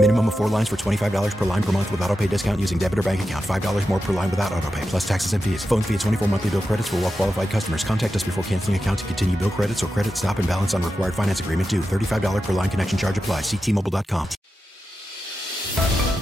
Minimum of four lines for $25 per line per month with auto pay discount using debit or bank account. $5 more per line without auto pay, plus taxes and fees. Phone fee at 24 monthly bill credits for all well qualified customers. Contact us before canceling account to continue bill credits or credit stop and balance on required finance agreement due. $35 per line connection charge apply. Ctmobile.com.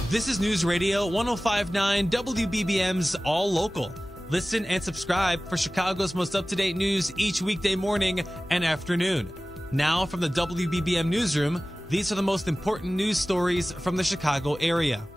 This is News Radio 1059 WBBM's All Local. Listen and subscribe for Chicago's most up to date news each weekday morning and afternoon. Now, from the WBBM Newsroom, these are the most important news stories from the Chicago area.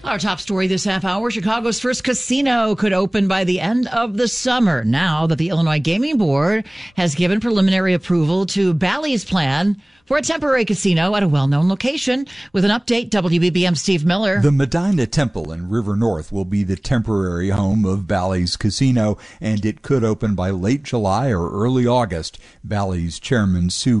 Our top story this half hour Chicago's first casino could open by the end of the summer. Now that the Illinois Gaming Board has given preliminary approval to Bally's plan for a temporary casino at a well known location. With an update, WBBM Steve Miller. The Medina Temple in River North will be the temporary home of Bally's Casino, and it could open by late July or early August. Bally's chairman Soo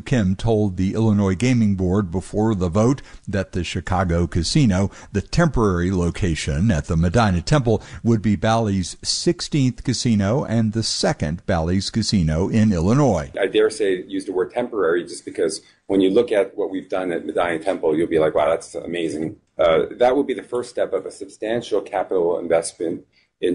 Kim told the Illinois Gaming Board before the vote that the Chicago Casino, the temporary location at the Medina Temple, would be Bally's 16th casino and the second Bally's Casino in Illinois. I dare say use the word temporary just because when you look at what we've done at Medina Temple, you'll be like, wow, that's amazing. Uh, that would be the first step of a substantial capital investment in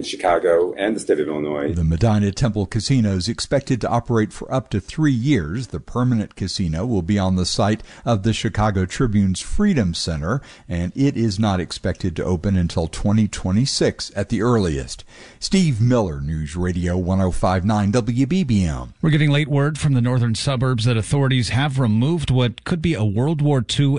Chicago and the state of Illinois. The Medina Temple Casino is expected to operate for up to three years. The permanent casino will be on the site of the Chicago Tribune's Freedom Center, and it is not expected to open until 2026 at the earliest. Steve Miller, News Radio 1059 WBBM. We're getting late word from the northern suburbs that authorities have removed what could be a World War II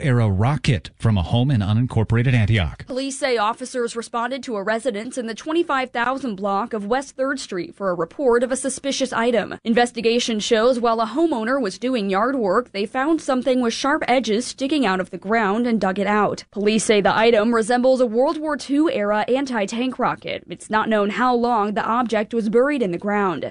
era rocket from a home in unincorporated Antioch. Police say officers responded to a residence in the 25 5000 block of West 3rd Street for a report of a suspicious item. Investigation shows while a homeowner was doing yard work, they found something with sharp edges sticking out of the ground and dug it out. Police say the item resembles a World War II era anti tank rocket. It's not known how long the object was buried in the ground.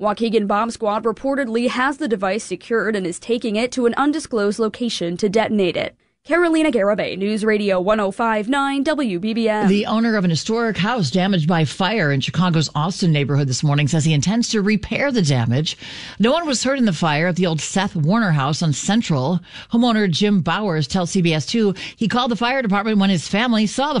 Waukegan Bomb Squad reportedly has the device secured and is taking it to an undisclosed location to detonate it. Carolina Garibay, News Radio 1059 WBBM. The owner of an historic house damaged by fire in Chicago's Austin neighborhood this morning says he intends to repair the damage. No one was hurt in the fire at the old Seth Warner house on Central. Homeowner Jim Bowers tells CBS 2 he called the fire department when his family saw the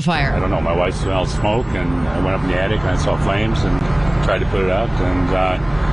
fire. I don't know. My wife smelled smoke and I went up in the attic and I saw flames and tried to put it out and, uh,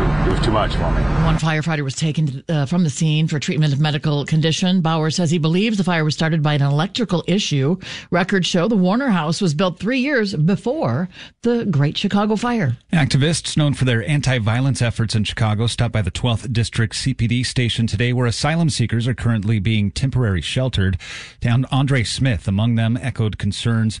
it was too much for me. One firefighter was taken uh, from the scene for treatment of medical condition. Bauer says he believes the fire was started by an electrical issue. Records show the Warner House was built three years before the Great Chicago Fire. Activists known for their anti-violence efforts in Chicago stopped by the 12th District CPD station today, where asylum seekers are currently being temporarily sheltered. Down Andre Smith, among them, echoed concerns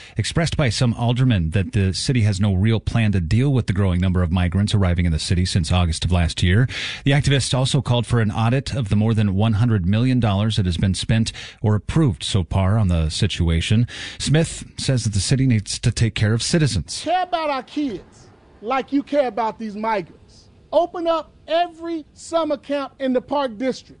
expressed by some aldermen that the city has no real plan to deal with the growing number of migrants arriving in the city since August of last year. The activists also called for an audit of the more than $100 million that has been spent or approved so far on the situation. Smith says that the city needs to take care of citizens. Care about our kids like you care about these migrants. Open up every summer camp in the Park District.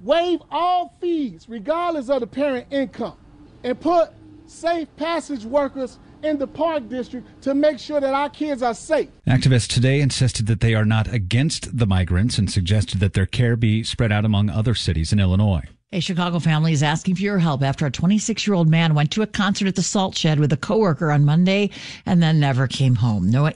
Waive all fees, regardless of the parent income, and put safe passage workers in the Park District to make sure that our kids are safe. Activists today insisted that they are not against the migrants and suggested that their care be spread out among other cities in Illinois. A Chicago family is asking for your help after a 26 year old man went to a concert at the Salt Shed with a coworker on Monday and then never came home. Noah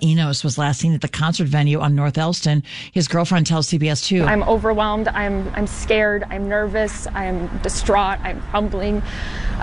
Enos was last seen at the concert venue on North Elston. His girlfriend tells CBS 2. I'm overwhelmed. I'm, I'm scared. I'm nervous. I'm distraught. I'm crumbling.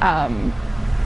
Um,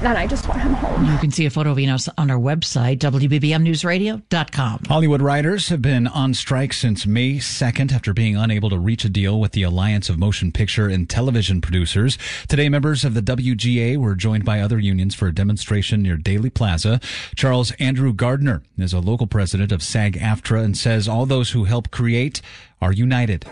and I just want him home. You can see a photo of Enos on our website, WBBMNewsRadio.com. Hollywood writers have been on strike since May 2nd after being unable to reach a deal with the Alliance of Motion Picture and Television Producers. Today, members of the WGA were joined by other unions for a demonstration near Daley Plaza. Charles Andrew Gardner is a local president of SAG AFTRA and says all those who help create are united.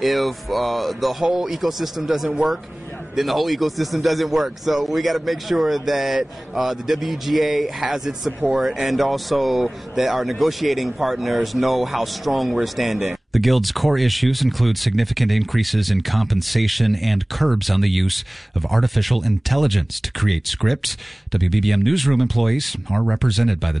If uh, the whole ecosystem doesn't work, then the whole ecosystem doesn't work. So we got to make sure that uh, the WGA has its support and also that our negotiating partners know how strong we're standing. The Guild's core issues include significant increases in compensation and curbs on the use of artificial intelligence to create scripts. WBBM newsroom employees are represented by the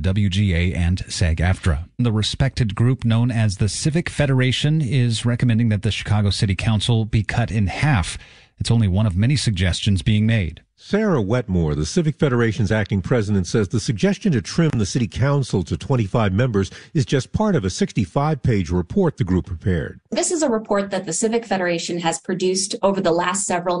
WGA and SAG AFTRA. The respected group known as the Civic Federation is recommending that the Chicago City Council be cut in half. It's only one of many suggestions being made. Sarah Wetmore, the Civic Federation's acting president, says the suggestion to trim the city council to 25 members is just part of a 65 page report the group prepared. This is a report that the Civic Federation has produced over the last several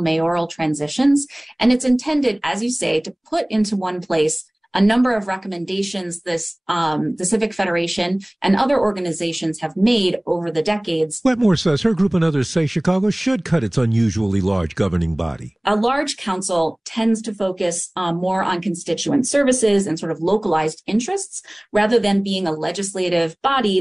mayoral transitions, and it's intended, as you say, to put into one place a number of recommendations this um, the Civic Federation and other organizations have made over the decades. Wetmore says her group and others say Chicago should cut its unusually large governing body. A large council tends to focus um, more on constituent services and sort of localized interests rather than being a legislative body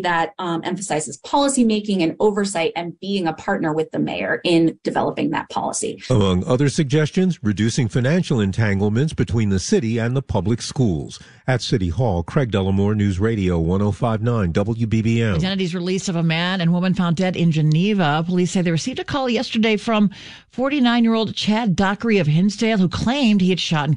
that um, emphasizes policymaking and oversight and being a partner with the mayor in developing that policy. Among other suggestions, reducing financial entanglements between the city and the public schools schools. At City Hall, Craig Dellimore, News Radio 1059 WBBM. Identities released of a man and woman found dead in Geneva. Police say they received a call yesterday from 49 year old Chad Dockery of Hinsdale, who claimed he had shot and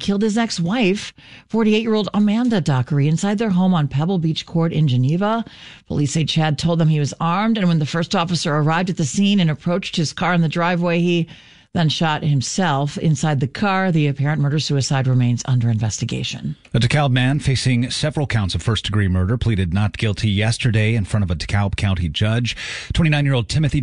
killed his ex wife, 48 year old Amanda Dockery, inside their home on Pebble Beach Court in Geneva. Police say Chad told them he was armed, and when the first officer arrived at the scene and approached his car in the driveway, he then shot himself inside the car. The apparent murder suicide remains under investigation. A DeKalb man facing several counts of first degree murder pleaded not guilty yesterday in front of a DeKalb County judge. 29 year old Timothy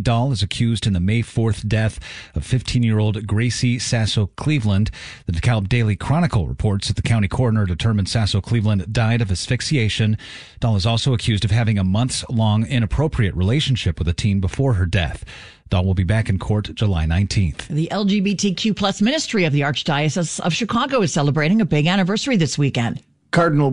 Dahl is accused in the May 4th death of 15 year old Gracie Sasso Cleveland. The DeKalb Daily Chronicle reports that the county coroner determined Sasso Cleveland died of asphyxiation. Dahl is also accused of having a months long inappropriate relationship with a teen before her death. Dahl will be back in court July 19th. The LGBTQ plus ministry of the Archdiocese of Chicago is celebrating a big anniversary this weekend. Cardinal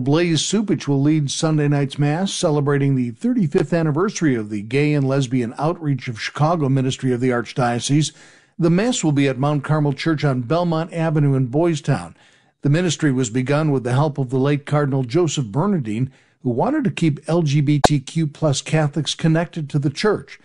Blase Cupich will lead Sunday night's Mass celebrating the 35th anniversary of the Gay and Lesbian Outreach of Chicago Ministry of the Archdiocese. The Mass will be at Mount Carmel Church on Belmont Avenue in Boys Town. The ministry was begun with the help of the late Cardinal Joseph Bernardin, who wanted to keep LGBTQ plus Catholics connected to the church.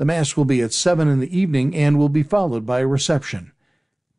The Mass will be at 7 in the evening and will be followed by a reception.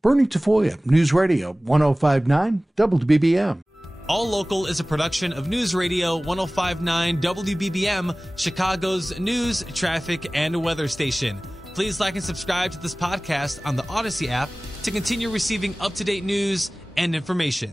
Bernie Tafoya, News Radio 1059 WBBM. All Local is a production of News Radio 1059 WBBM, Chicago's news, traffic, and weather station. Please like and subscribe to this podcast on the Odyssey app to continue receiving up to date news and information.